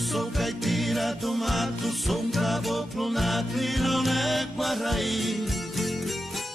sou caipira do mato, sou um caboclo nato e não nego a raiz.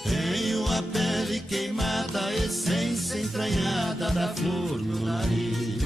Tenho a pele queimada, a essência entranhada da flor no nariz.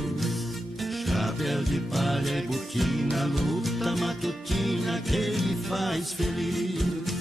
Chapéu de palha e botina, luta matutina que me faz feliz.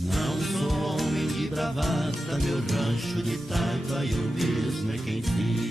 Não sou homem de bravata, meu rancho de taipa eu mesmo é quem fiz.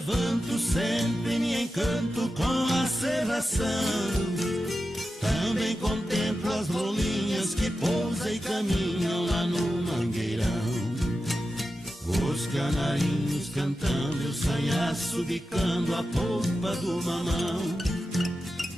Levanto, sempre me encanto com a serração. Também contemplo as rolinhas que pousam e caminham lá no mangueirão. Os canarinhos cantando, eu sanhaço bicando a polpa do mamão.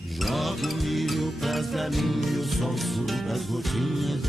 Jogo milho pras galinhas, o sol suba as gotinhas